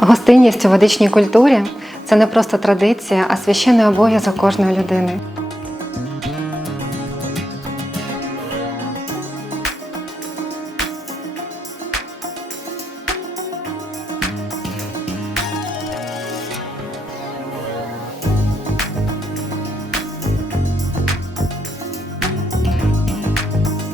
Гостинність у водичній культурі це не просто традиція, а священний обов'язок кожної людини.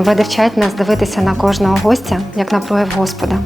Веди вчать нас дивитися на кожного гостя як на прояв Господа.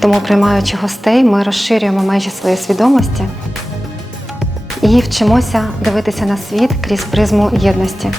Тому, приймаючи гостей, ми розширюємо межі своєї свідомості і вчимося дивитися на світ крізь призму єдності.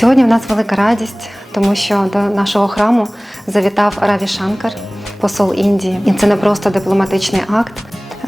Сьогодні в нас велика радість, тому що до нашого храму завітав Раві Шанкар, посол Індії. І це не просто дипломатичний акт,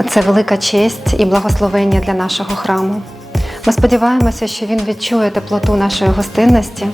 це велика честь і благословення для нашого храму. Ми сподіваємося, що він відчує теплоту нашої гостинності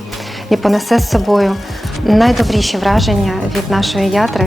і понесе з собою найдобріші враження від нашої ятри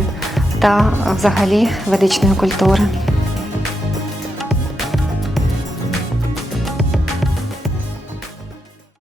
та взагалі ведичної культури.